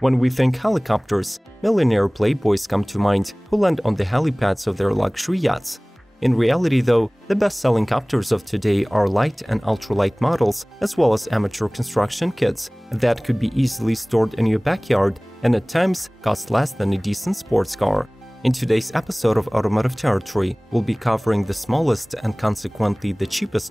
When we think helicopters, millionaire playboys come to mind who land on the helipads of their luxury yachts. In reality, though, the best-selling copters of today are light and ultralight models, as well as amateur construction kits that could be easily stored in your backyard and at times cost less than a decent sports car. In today's episode of Automotive Territory, we'll be covering the smallest and consequently the cheapest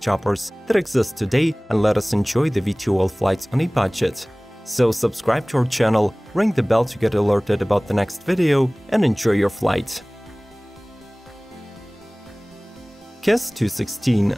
choppers that exist today and let us enjoy the VTOL flights on a budget. So subscribe to our channel, ring the bell to get alerted about the next video, and enjoy your flight. KISS 216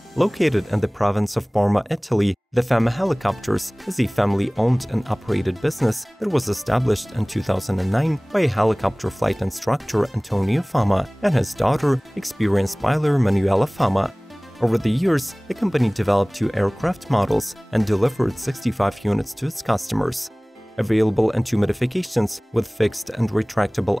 Located in the province of Parma, Italy, the Fama Helicopters is a family-owned and operated business that was established in 2009 by a helicopter flight instructor Antonio Fama and his daughter, experienced pilot Manuela Fama. Over the years, the company developed two aircraft models and delivered 65 units to its customers. Available in two modifications with fixed and retractable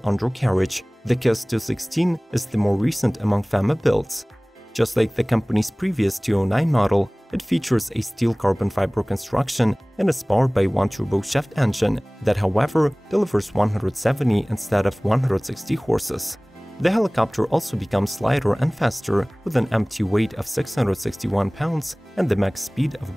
undercarriage, the KISS 216 is the more recent among FAMA builds. Just like the company's previous 209 model, it features a steel carbon fiber construction and is powered by one turboshaft engine that, however, delivers 170 instead of 160 horses. The helicopter also becomes lighter and faster with an empty weight of 661 pounds and the max speed of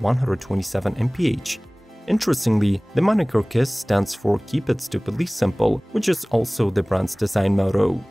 127 mph. Interestingly, the moniker KISS stands for Keep It Stupidly Simple, which is also the brand's design motto.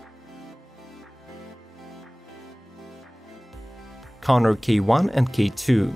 Konner K1 and K2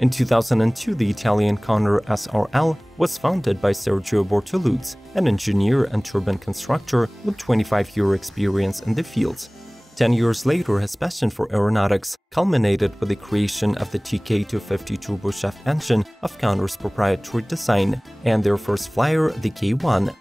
in 2002, the Italian Konner SRL was founded by Sergio Bortoluzzi, an engineer and turbine constructor with 25-year experience in the field. Ten years later, his passion for aeronautics culminated with the creation of the TK250 turboshaft engine of Konner's proprietary design and their first flyer, the K1.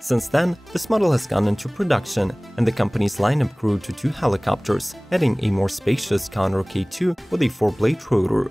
Since then, this model has gone into production, and the company's lineup grew to two helicopters, adding a more spacious Konner K2 with a four-blade rotor.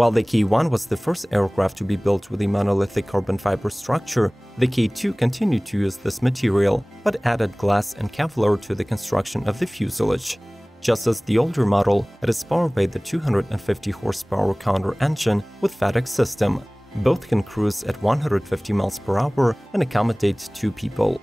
While the K1 was the first aircraft to be built with a monolithic carbon fiber structure, the K2 continued to use this material, but added glass and Kevlar to the construction of the fuselage. Just as the older model, it is powered by the 250 horsepower Konner engine with FADEC system. Both can cruise at 150 miles per hour and accommodate two people.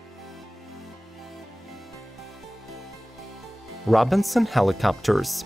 Robinson Helicopters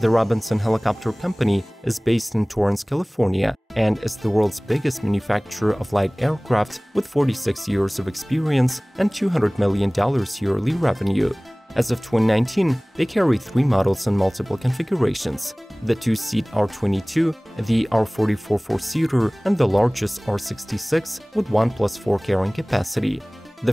the Robinson Helicopter Company is based in Torrance, California, and is the world's biggest manufacturer of light aircraft with 46 years of experience and $200 million yearly revenue. As of 2019, they carry three models in multiple configurations, the two-seat R22, the R44 four-seater, and the largest R66 with 1 plus 4 carrying capacity. The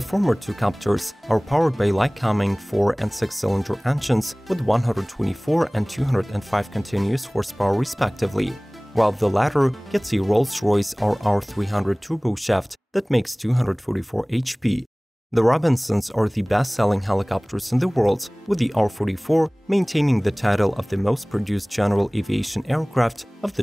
former two copters are powered by Lycoming 4 and 6-cylinder engines with 124 and 205 continuous horsepower respectively, while the latter gets a Rolls-Royce RR300 turboshaft that makes 244 HP. The Robinsons are the best-selling helicopters in the world, with the R-44 maintaining the title of the most produced general aviation aircraft of the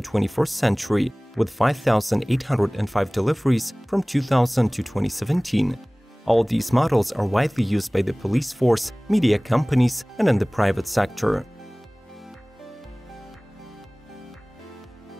21st century, with 5,805 deliveries from 2000 to 2017. All these models are widely used by the police force, media companies, and in the private sector.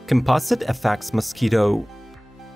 Composite FX Mosquito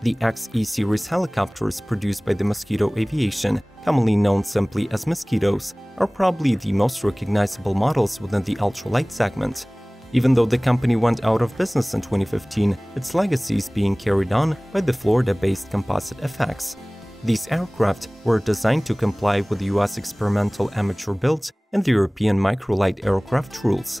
The XE series helicopters produced by the Mosquito Aviation, commonly known simply as Mosquitoes, are probably the most recognizable models within the ultralight segment. Even though the company went out of business in 2015, its legacy is being carried on by the Florida-based Composite FX. These aircraft were designed to comply with US experimental amateur builds and the European microlight aircraft rules.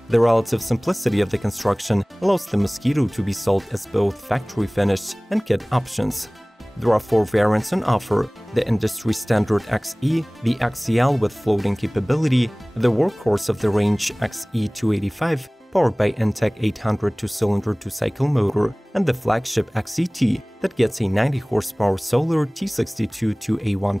The relative simplicity of the construction allows the Mosquito to be sold as both factory finished and kit options. There are four variants on offer, the industry standard XE, the XCL with floating capability, the workhorse of the range XE285, powered by Intec 800 two-cylinder two-cycle motor, and the flagship XET that gets a 90 horsepower Solar T62 2A1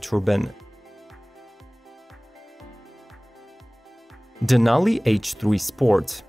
turbine. Dynali H3 Sport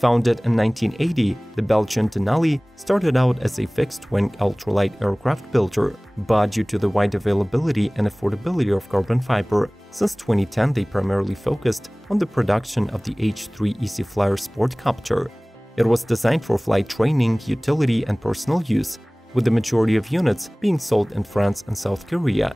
Founded in 1980, the Belgian Dynali started out as a fixed-wing ultralight aircraft builder, but due to the wide availability and affordability of carbon fiber, since 2010 they primarily focused on the production of the H3 Easy Flyer Sport Copter. It was designed for flight training, utility, and personal use. with the majority of units being sold in France and South Korea.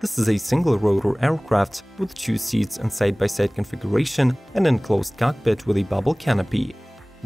This is a single-rotor aircraft with two seats and side-by-side -side configuration and an enclosed cockpit with a bubble canopy.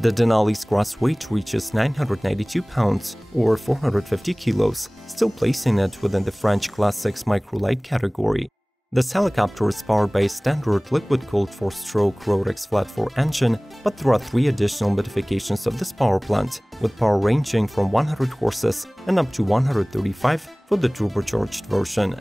The Dynali's gross weight reaches 992 pounds, or 450 kilos, still placing it within the French Class 6 microlight category. This helicopter is powered by a standard liquid-cooled 4-stroke Rotax flat 4 engine, but there are three additional modifications of this power plant, with power ranging from 100 horses and up to 135 for the turbocharged version.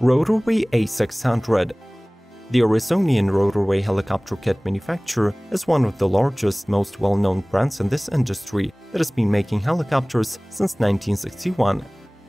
Rotorway A600 The Arizonian Rotorway helicopter kit manufacturer is one of the largest, most well-known brands in this industry that has been making helicopters since 1961.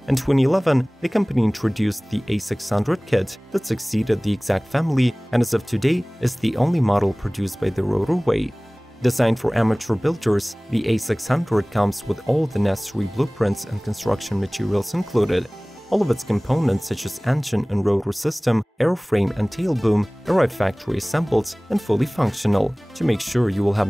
In 2011, the company introduced the A600 kit that succeeded the Exec family and as of today is the only model produced by the Rotorway. Designed for amateur builders, the A600 comes with all the necessary blueprints and construction materials included. All of its components such as engine and rotor system, airframe and tail boom arrive factory assembled and fully functional to make sure you will have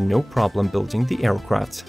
no problem building the aircraft.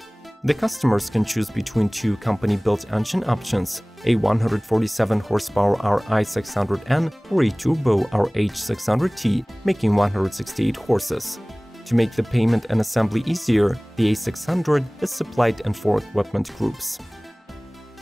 The customers can choose between two company-built engine options, a 147 horsepower RI600N or a turbo RH600T, making 168 horses. To make the payment and assembly easier, the A600 is supplied in four equipment groups.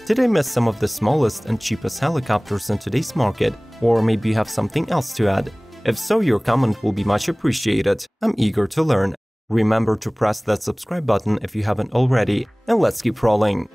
Did I miss some of the smallest and cheapest helicopters in today's market, or maybe you have something else to add? If so, your comment will be much appreciated. I'm eager to learn. Remember to press that subscribe button if you haven't already, and let's keep rolling.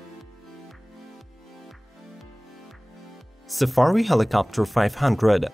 Safari Helicopter 500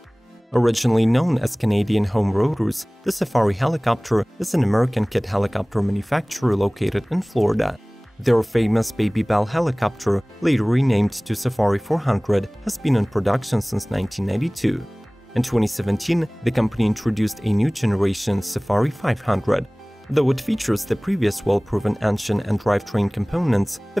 Originally known as Canadian Home Rotors, the Safari helicopter is an American kit helicopter manufacturer located in Florida. Their famous Baby Bell helicopter, later renamed to Safari 400, has been in production since 1992. In 2017, the company introduced a new generation Safari 500, Though it features the previous well-proven engine and drivetrain components, the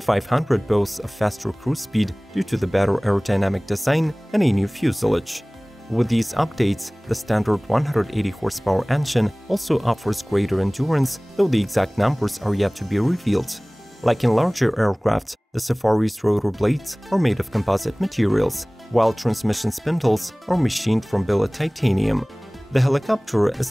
500 boasts a faster cruise speed due to the better aerodynamic design and a new fuselage. With these updates, the standard 180 horsepower engine also offers greater endurance, though the exact numbers are yet to be revealed. Like in larger aircraft, the Safari's rotor blades are made of composite materials, while transmission spindles are machined from billet titanium, the helicopter is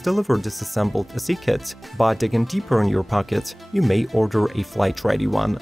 delivered disassembled as a kit, but digging deeper in your pocket, you may order a flight-ready one.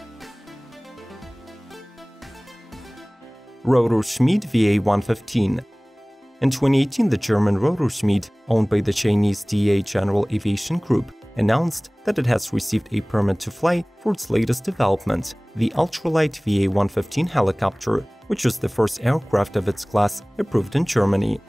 Rotor Schmied VA-115 In 2018, the German Rotor Schmied, owned by the Chinese DA General Aviation Group, announced that it has received a permit to fly for its latest development, the ultralight VA-115 helicopter, which is the first aircraft of its class approved in Germany.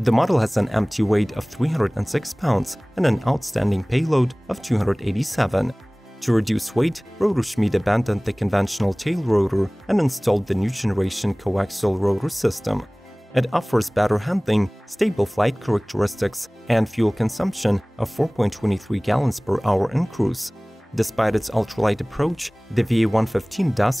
The model has an empty weight of 306 pounds and an outstanding payload of 287. To reduce weight, Rotorschmied abandoned the conventional tail rotor and installed the new generation coaxial rotor system. It offers better handling, stable flight characteristics, and fuel consumption of 4.23 gallons per hour in cruise. Despite its ultralight approach, the VA-115 does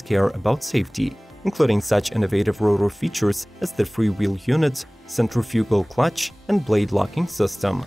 care about safety, including such innovative rotor features as the freewheel unit, centrifugal clutch, and blade locking system.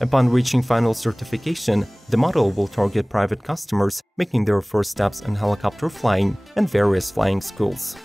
Upon reaching final certification, the model will target private customers making their first steps in helicopter flying and various flying schools.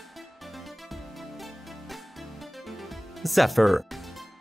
Zefhir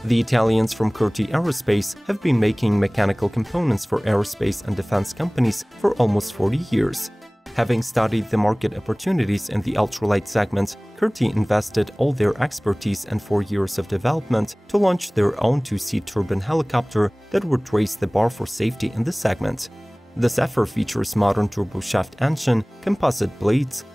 The Italians from Curti Aerospace have been making mechanical components for aerospace and defense companies for almost 40 years, Having studied the market opportunities in the ultralight segment, Curti invested all their expertise and four years of development to launch their own two-seat turbine helicopter that would raise the bar for safety in the segment. The Zefhir features modern turboshaft engine, composite blades,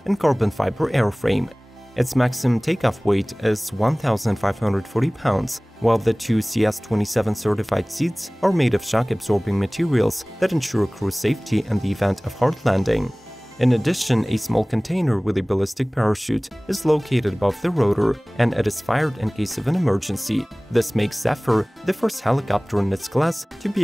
and carbon fiber airframe. Its maximum takeoff weight is 1,540 pounds, while the two CS27 certified seats are made of shock-absorbing materials that ensure crew safety in the event of hard landing. In addition, a small container with a ballistic parachute is located above the rotor and it is fired in case of an emergency. This makes Zefhir the first helicopter in its class to be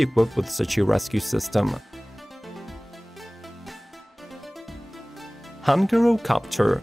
equipped with such a rescue system. Hungarocopter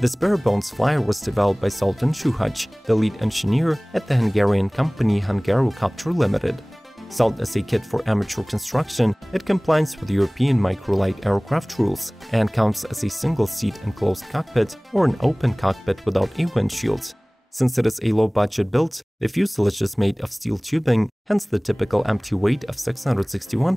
This bare-bones flyer was developed by Zoltan Szuchacz, the lead engineer at the Hungarian company Hungarocopter Limited. Sold as a kit for amateur construction, it complies with European microlight aircraft rules and counts as a single-seat enclosed cockpit or an open cockpit without a windshield. Since it is a low-budget build, the fuselage is made of steel tubing, hence the typical empty weight of 661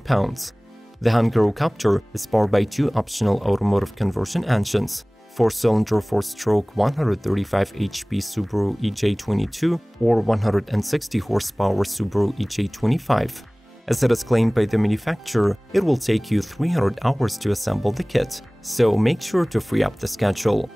pounds. The Hungarocopter is powered by two optional automotive conversion engines, 4-cylinder 4-stroke 135 HP Subaru EJ22 or 160 horsepower Subaru EJ25. As it is claimed by the manufacturer, it will take you 300 hours to assemble the kit, so make sure to free up the schedule.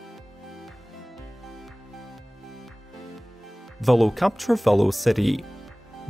Volocopter Velocity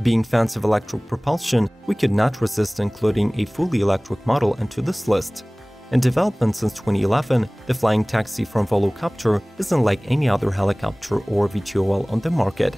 Being fans of electric propulsion, we could not resist including a fully electric model into this list. In development since 2011, the flying taxi from Volocopter isn't like any other helicopter or VTOL on the market.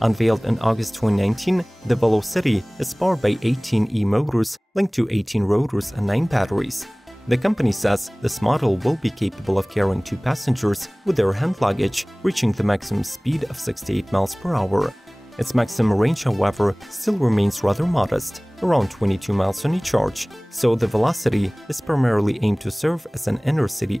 Unveiled in August 2019, the Velocity is powered by 18 e-motors linked to 18 rotors and 9 batteries. The company says this model will be capable of carrying two passengers with their hand luggage, reaching the maximum speed of 68 miles per hour. Its maximum range, however, still remains rather modest, around 22 miles on a charge, so the Velocity is primarily aimed to serve as an inner-city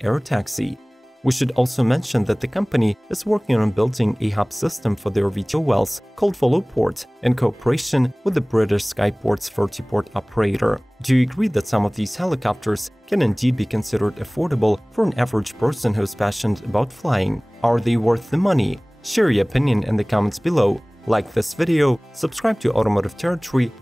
air taxi. We should also mention that the company is working on building a hub system for their VTOLs called Voloport in cooperation with the British Skyports vertiport operator. Do you agree that some of these helicopters can indeed be considered affordable for an average person who's passionate about flying? Are they worth the money? Share your opinion in the comments below like this video, subscribe to Automotive Territory,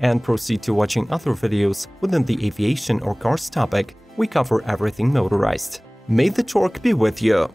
and proceed to watching other videos within the aviation or cars topic. We cover everything motorized. May the torque be with you!